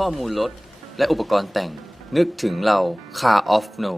ข้อมูลรถและอุปกรณ์แต่ง นึกถึงเรา Car of No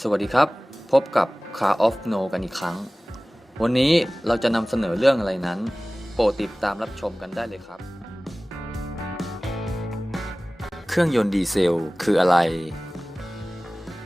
สวัสดีครับ พบกับ Car of No กันอีกครั้ง วันนี้เราจะนำเสนอเรื่องอะไรนั้น โปรดติดตามรับชมกันได้เลยครับ เครื่องยนต์ดีเซลคืออะไร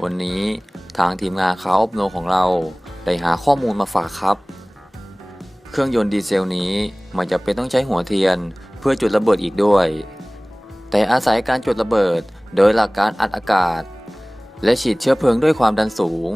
วันนี้ทางทีมงาน Car of No ของเราได้หาข้อมูลมาฝากครับ รื่องยนต์ดีเซลนี้ไม่จะเป็นต้องใช้หัวเทียนเพื่อจุดระเบิดอีกด้วย แต่อาศัยการจุดระเบิดโดยหลักการอัดอากาศ และฉีดเชื้อเพลิงด้วยความดันสูง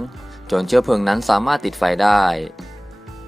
จนเชื้อเพลิงนั้นสามารถติดไฟได้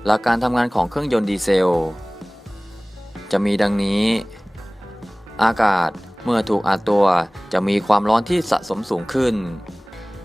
หลักการทำงานของเครื่องยนต์ดีเซล จะมีดังนี้ อากาศเมื่อถูกอัดตัวจะมีความร้อนที่สะสมสูงขึ้น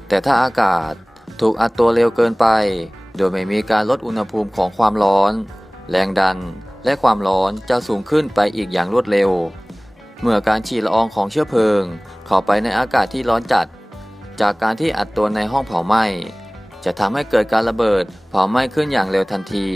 แต่ถ้าอากาศถูกอัดตัวเร็วเกินไป โดยไม่มีการลดอุณหภูมิของความร้อน แรงดันและความร้อนจะสูงขึ้นไปอีกอย่างรวดเร็ว เมื่อการฉีดละอองของเชื้อเพลิงเข้าไปในอากาศที่ร้อนจัด จากการที่อัดตัวในห้องเผาไหม้ จะทำให้เกิดการระเบิดเผาไหม้ขึ้นอย่างเร็วทันที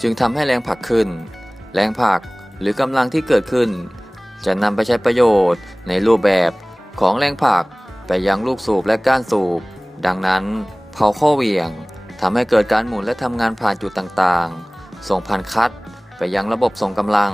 จึงทำให้แรงผลักขึ้น แรงผลักหรือกำลังที่เกิดขึ้น จะนำไปใช้ประโยชน์ในรูปแบบของแรงผลักไปยังลูกสูบและก้านสูบ ดังนั้นเผาข้อเหวี่ยงทำให้เกิดการหมุนและทำงานผ่านจุดต่างๆ ส่งผ่านคัดไปยังระบบส่งกำลัง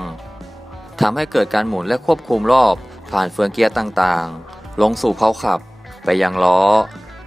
ทำให้เกิดการหมุนและควบคุมรอบผ่านเฟืองเกียร์ต่างๆ ลงสู่เผาขับไปยังล้อ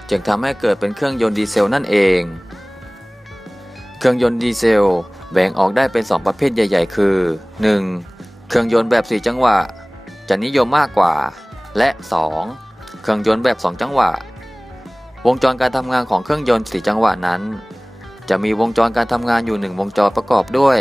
จึงทำให้เกิดเป็นเครื่องยนต์ดีเซลนั่นเอง เครื่องยนต์ดีเซลแบ่งออกได้เป็น 2 ประเภทใหญ่ ๆ คือ 1. เครื่องยนต์แบบ 4 จังหวะ จะนิยมมากกว่า และ 2. เครื่องยนต์แบบ 2 จังหวะ วงจรการทำงานของเครื่องยนต์ 4 จังหวะนั้น จะมีวงจรการทำงานอยู่ 1 วงจรประกอบด้วย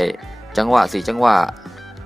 จังหวะ 4 จังหวะ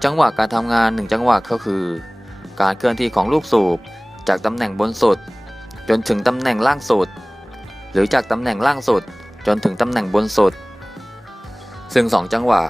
จังหวะการทำงาน 1 จังหวะก็คือ การเคลื่อนที่ของลูกสูบ จากตำแหน่งบนสุด จนถึงตำแหน่งล่างสุด หรือจากตำแหน่งล่างสุด จนถึงตำแหน่งบนสุด ซึ่ง 2 จังหวะ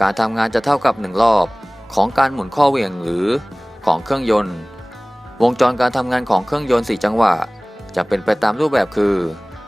การทำงานจะเท่ากับ 1 รอบ ของการหมุนข้อเหวี่ยงหรือของเครื่องยนต์ วงจรการทำงานของเครื่องยนต์ 4 จังหวะ จะเป็นไปตามรูปแบบคือ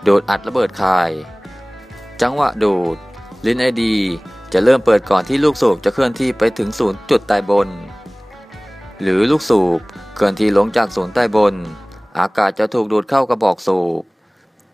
ดูดอัดระเบิดคาย จังหวะดูด ลิ้นไอดี จะเริ่มเปิดก่อนที่ลูกสูบจะเคลื่อนที่ไปถึงศูนย์จุดใต้บน หรือลูกสูบเคลื่อนที่ลงจากศูนย์ใต้บน อากาศจะถูกดูดเข้ากระบอกสูบ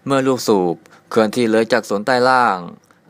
เมื่อลูกสูบเคลื่อนที่เลยจากศูนย์ใต้ล่าง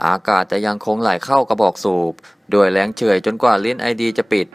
อากาศจะยังคงไหลเข้ากระบอกสูบโดยแรงเฉยจนกว่าลิ้นไอดีจะปิด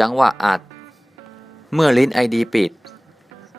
จังหวะอัด เมื่อลิ้นไอดีปิด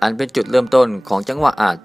อันเป็นจุดเริ่มต้นของจังหวะอัด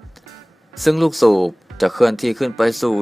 ซึ่งลูกสูบ จะเคลื่อนที่ขึ้นไปสู่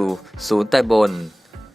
ศูนย์ใต้บน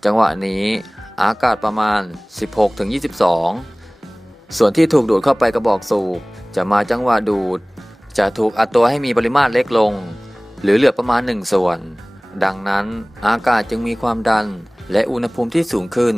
จังหวะนี้อากาศประมาณ 16-22 ส่วนที่ถูกดูดเข้าไปกระบอกสูบ จะมาจังหวะดูด จะถูกอัดตัวให้มีปริมาตรเล็กลง หรือเหลือประมาณ 1 ส่วน ดังนั้นอากาศจึงมีความดันและอุณหภูมิที่สูงขึ้น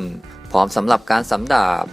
พร้อมสำหรับการสำดาบ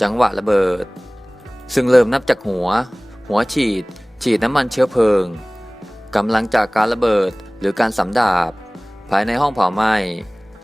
จังหวะระเบิด ซึ่งเริ่มนับจากหัว หัวฉีด ฉีดน้ำมันเชื้อเพลิงกำลังจากการระเบิด หรือการสำดาบ ภายในห้องเผาไหม้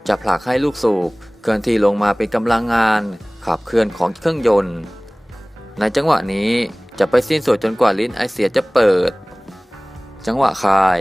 จะผลักให้ลูกสูบเคลื่อนที่ลงมาเป็นกำลังงานขับเคลื่อนของเครื่องยนต์ ในจังหวะนี้จะไปสิ้นสุดจนกว่าลิ้นไอเสียจะเปิด จังหวะคาย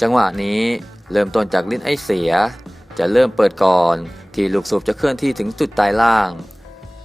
จังหวะนี้เริ่มต้นจากลิ้นไอเสีย จะเริ่มเปิดก่อนที่ลูกสูบจะเคลื่อนที่ถึงจุดใต้ล่าง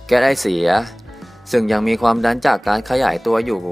แก๊สไอเสีย ซึ่งยังมีความดันจากการขยายตัวอยู่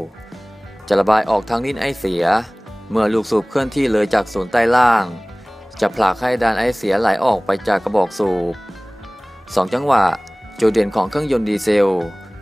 จะระบายออกทางลิ้นไอเสีย เมื่อลูกสูบเคลื่อนที่เลยจากศูนย์ใต้ล่าง จะผลักให้ดันไอเสียไหลออกไปจากกระบอกสูบ 2 จังหวะ จุดเด่นของเครื่องยนต์ดีเซล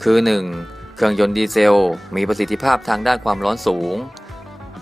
คือ 1. เครื่องยนต์ดีเซล มีประสิทธิภาพทางด้านความร้อนสูง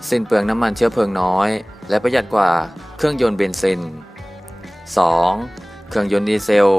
สิ้นเปลืองน้ำมันเชื้อเพลิงน้อย และประหยัดกว่าเครื่องยนต์เบนซิน 2. เครื่องยนต์ดีเซล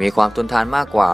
มีความทนทานมากกว่า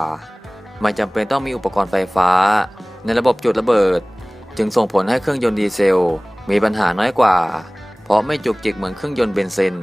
ไม่จำเป็นต้องมีอุปกรณ์ไฟฟ้า ในระบบจุดระเบิด จึงส่งผลให้เครื่องยนต์ดีเซล มีปัญหาน้อยกว่า เพราะไม่จุกจิกเหมือนเครื่องยนต์เบนซิน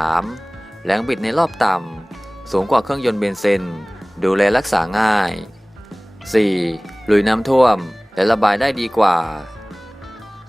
3. แรงบิดในรอบต่ำสูงกว่าเครื่องยนต์เบนซิน ดูแลรักษาง่าย 4. ลุยน้ำท่วมและระบายได้ดีกว่า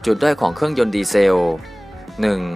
จุดด้อยของเครื่องยนต์ดีเซล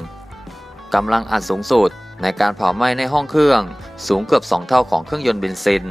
1. กำลังอัดสูงสุดในการเผาไหม้ในห้องเครื่องสูงเกือบ 2 เท่าของเครื่องยนต์เบนซิน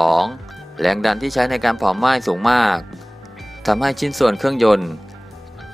2. แรงดันที่ใช้ในการเผาไหม้สูงมากทำให้ชิ้นส่วนเครื่องยนต์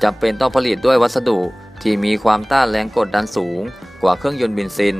จำเป็นต้องผลิตด้วยวัสดุที่มีความต้านแรงกดดันสูงกว่าเครื่องยนต์เบนซิน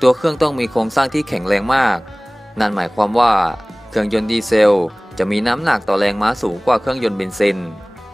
ตัวเครื่องต้องมีโครงสร้างที่แข็งแรงมาก นั่นหมายความว่าเครื่องยนต์ดีเซล จะมีน้ำหนักต่อแรงม้าสูงกว่าเครื่องยนต์เบนซิน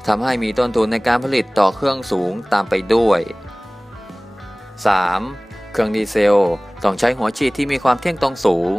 ทำให้มีต้นทุนในการผลิตต่อเครื่องสูงตามไปด้วย 3. เครื่องดีเซลต้องใช้หัวฉีดที่มีความเที่ยงตรงสูง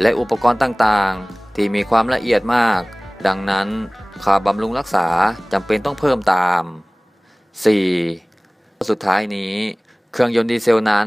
และอุปกรณ์ต่างๆ ที่มีความละเอียดมาก ดังนั้น ค่าบำรุงรักษาจำเป็นต้องเพิ่มตาม 4. สุดท้ายนี้ เครื่องยนต์ดีเซลนั้น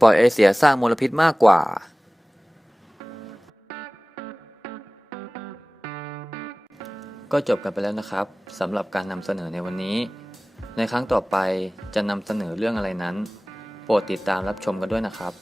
ปล่อยไอเสียสร้างมลพิษมากกว่า ก็จบกันไปแล้วนะครับสำหรับการนำเสนอในวันนี้ ในครั้งต่อไปจะนำเสนอเรื่องอะไรนั้น โปรดติดตามรับชมกันด้วยนะครับ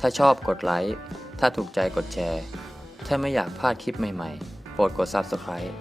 ถ้าชอบกดไลค์ถ้าถูกใจกดแชร์ ถ้าไม่อยากพลาดคลิปใหม่ ๆ รดกด Subscribe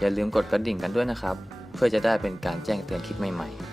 อย่าลืมกดกระดิ่งกันด้วยนะครับ เพื่อจะได้เป็นการแจ้งเตือนคลิปใหม่ๆ